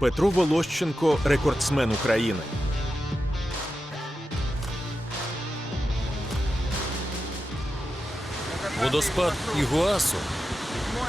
Петро Волощенко рекордсмен України. Водоспад Ігуасу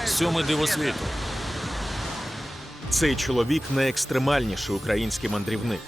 сьоме диво світу. Цей чоловік найекстремальніший український мандрівник.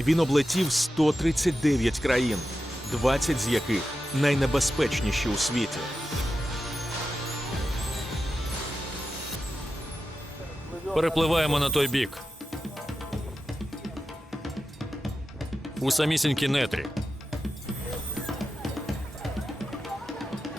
Він облетів 139 країн, 20 з яких найнебезпечніші у світі. Перепливаємо на той бік. У самісінькі нетрі.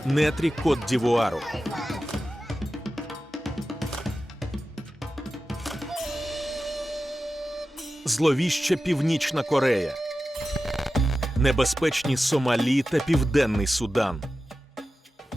Нетрі Кот Дівуару. Зловіща Північна Корея. Небезпечні Сомалі та Південний Судан.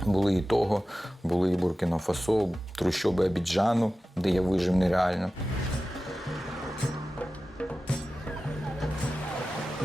Були і того, були і Буркіно Фасо, трущоби Абіджану, де я вижив нереально.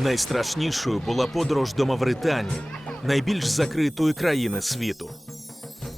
Найстрашнішою була подорож до Мавританії, найбільш закритої країни світу.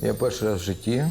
Я перший раз в житті,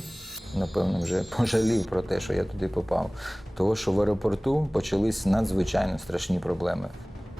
напевно, вже пожалів про те, що я туди попав. Того, що в аеропорту почались надзвичайно страшні проблеми.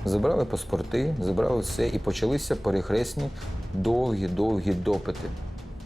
Забрали паспорти, забрали все і почалися перехресні довгі-довгі допити.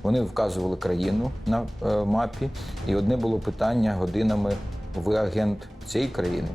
Вони вказували країну на е, мапі, і одне було питання годинами: ви агент цієї країни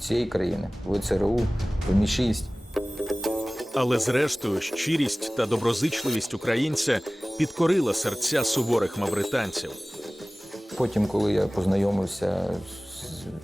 цієї країни? Ви ЦРУ, ви Мі-6. Але зрештою щирість та доброзичливість українця підкорила серця суворих мавританців. Потім, коли я познайомився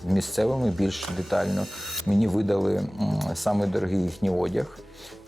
з місцевими більш детально, мені видали саме дорогий їхній одяг.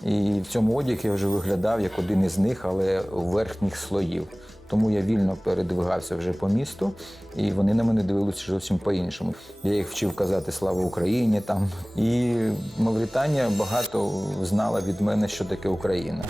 І в цьому одяг я вже виглядав як один із них, але верхніх слоїв. Тому я вільно передвигався вже по місту, і вони на мене дивилися зовсім по-іншому. Я їх вчив казати Слава Україні там. І Мавританія багато знала від мене, що таке Україна.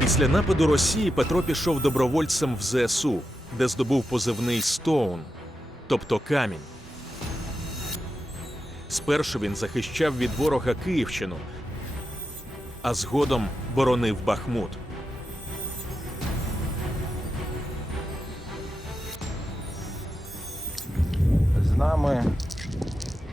Після нападу Росії Петро пішов добровольцем в ЗСУ, де здобув позивний Стоун, тобто камінь. Спершу він захищав від ворога Київщину, а згодом боронив Бахмут. З нами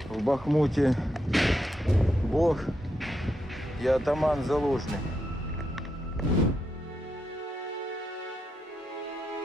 в Бахмуті Бог і атаман Залужний.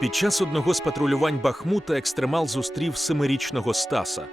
Під час одного з патрулювань Бахмута екстремал зустрів семирічного Стаса.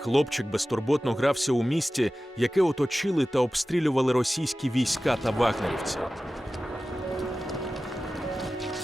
Хлопчик безтурботно грався у місті, яке оточили та обстрілювали російські війська та вагнерівці.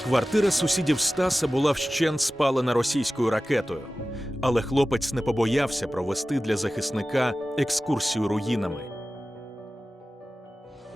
Квартира сусідів Стаса була вщент спалена російською ракетою, але хлопець не побоявся провести для захисника екскурсію руїнами.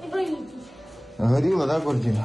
Не боитесь. Горіла, так, квартира?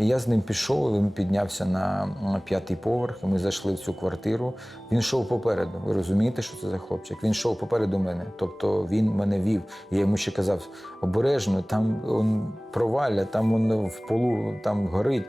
І я з ним пішов, він піднявся на п'ятий поверх, і ми зайшли в цю квартиру. Він йшов попереду. Ви розумієте, що це за хлопчик? Він йшов попереду мене. Тобто він мене вів. Я йому ще казав: обережно, там он, провалля, там воно в полу там горить.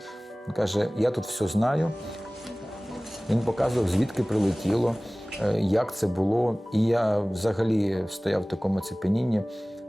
Він каже: я тут все знаю. Він показував, звідки прилетіло, е, як це було. І я взагалі стояв в такому оцепенінні,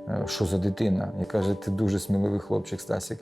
е, що за дитина. І каже, ти дуже сміливий хлопчик, Стасік.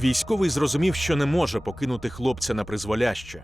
Військовий зрозумів, що не може покинути хлопця на призволяще.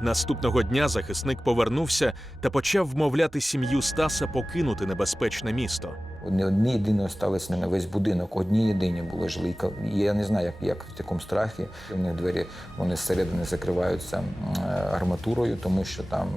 Наступного дня захисник повернувся та почав вмовляти сім'ю Стаса покинути небезпечне місто. Одні, одні єдині осталися на весь будинок, одні єдині були жили. І Я не знаю, як, як в такому страхі. У них двері вони зсередини закриваються е, арматурою, тому що там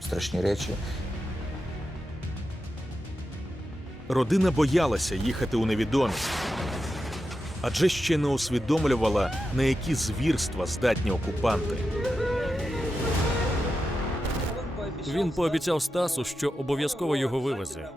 страшні речі. Родина боялася їхати у невідомість, адже ще не усвідомлювала, на які звірства здатні окупанти. Він пообіцяв Стасу, що обов'язково його вивезе.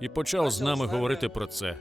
І почав з нами говорити про це.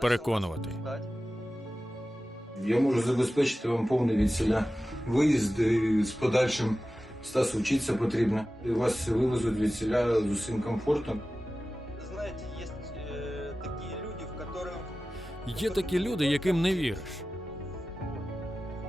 Переконувати. Я можу забезпечити вам повний відселя виїзд з подальшим Стасу вчитися потрібно. І вас вивезуть від селя з усім комфортом. Знаете, есть э, такие люди, в которых, Є такі люди, яким не віриш.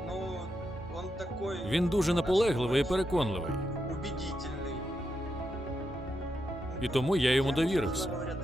ну, он такой... Він дуже наполегливий і переконливий. Убедительный. І тому я йому довірився. Говорят,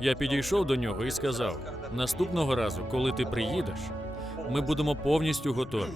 Я підійшов до нього і сказав: наступного разу, коли ти приїдеш, ми будемо повністю готові.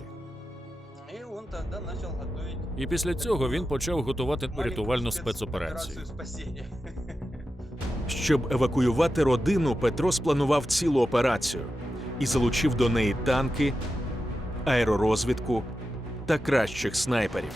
И он тогда начал готовить І після цього він почав готувати рятувальну спецоперацію. спасения. Щоб евакуювати родину, Петро спланував цілу операцію і залучив до неї танки, аеророзвідку та кращих снайперів.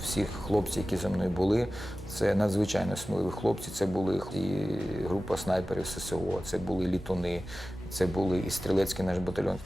Всі хлопці, які зі мною були, це надзвичайно сміливі хлопці. Це були і група снайперів ССО, це були літуни, це були і стрілецький наш батальйон.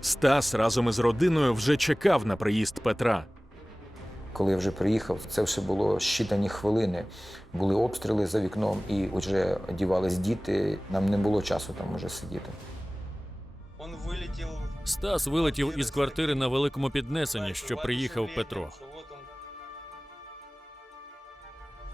Стас разом із родиною вже чекав на приїзд Петра. Коли я вже приїхав, це все було щитані хвилини. Були обстріли за вікном, і вже одівались діти. Нам не було часу там уже сидіти. Стас вилетів із квартири на великому піднесенні, що приїхав Петро.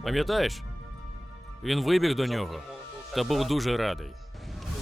Пам'ятаєш? Він вибіг до нього та був дуже радий.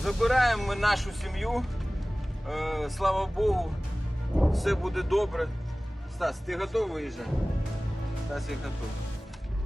Забираємо ми нашу сім'ю. Е, слава Богу, все буде добре. Стас, ти готовий виїжджати? Стас, я готовий.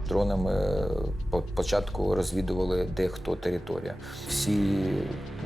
Дронами е, по початку розвідували, де хто територія. Всі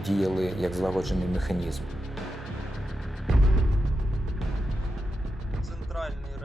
діяли як злагоджений механізм.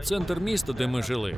Центр міста, де ми жили.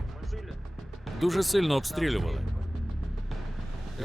дуже сильно обстрілювали.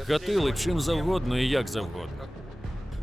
Гатили чим завгодно і як завгодно.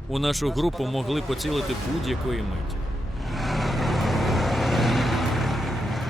У нашу групу могли поцілити будь-якої миті.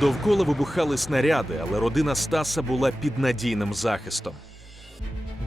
Довкола вибухали снаряди, але родина Стаса була під надійним захистом.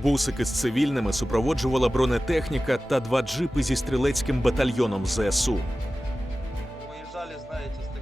Бусики з цивільними супроводжувала бронетехніка та два джипи зі стрілецьким батальйоном ЗСУ.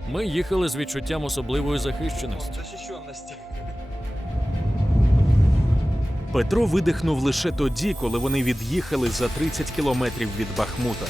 Ми їхали з відчуттям особливої захищеності. Петро видихнув лише тоді, коли вони від'їхали за 30 кілометрів від Бахмута.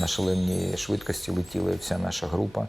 На шаленій швидкості летіла вся наша група.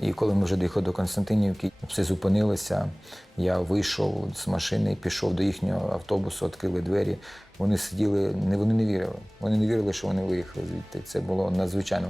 І коли ми вже доїхали до Константинівки, все зупинилося. Я вийшов з машини, пішов до їхнього автобусу, відкрили двері. Вони сиділи, вони не вірили. Вони не вірили, що вони виїхали звідти. Це було надзвичайно.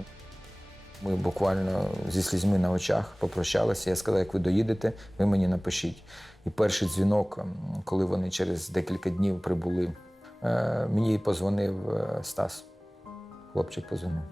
Ми буквально зі слізьми на очах попрощалися. Я сказав, як ви доїдете, ви мені напишіть. І перший дзвінок, коли вони через декілька днів прибули, е, мені позвонив е, Стас. Хлопчик позвонив.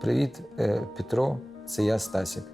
Привіт, е, Петро, це я Стасік.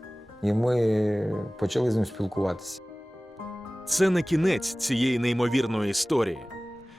І ми почали з ним спілкуватися. Це не кінець цієї неймовірної історії.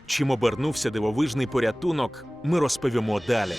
Чим обернувся дивовижний порятунок, ми розповімо далі.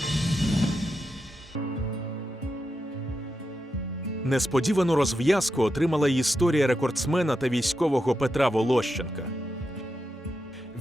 Несподівану розв'язку отримала історія рекордсмена та військового Петра Волощенка.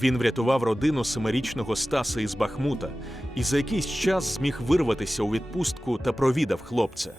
Він врятував родину семирічного Стаса із Бахмута і за якийсь час зміг вирватися у відпустку та провідав хлопця.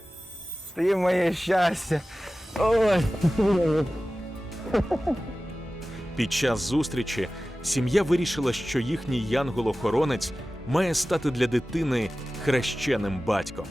Ти моє щастя. Ой. Під час зустрічі сім'я вирішила, що їхній янгол-охоронець має стати для дитини хрещеним батьком.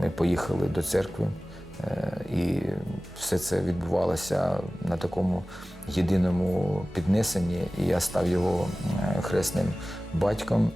Ми поїхали до церкви, і все це відбувалося на такому єдиному піднесенні. І я став його е, хресним батьком.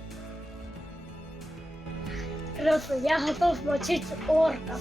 Просто я готов мочить орков.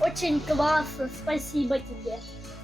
Очень классно, спасибо тебе.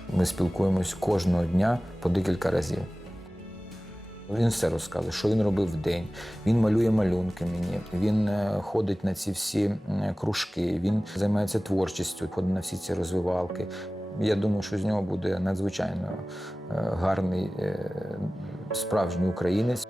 Ми спілкуємось кожного дня по декілька разів. Він все розказує, що він робив в день. Він малює малюнки мені, він е, ходить на ці всі кружки, він займається творчістю, ходить на всі ці розвивалки. Я думаю, що з нього буде надзвичайно е, гарний е, справжній українець.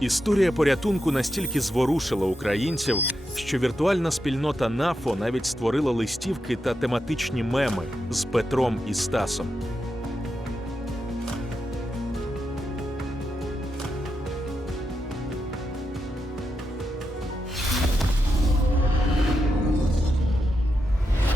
Історія порятунку настільки зворушила українців, що віртуальна спільнота НАФО навіть створила листівки та тематичні меми з Петром і Стасом.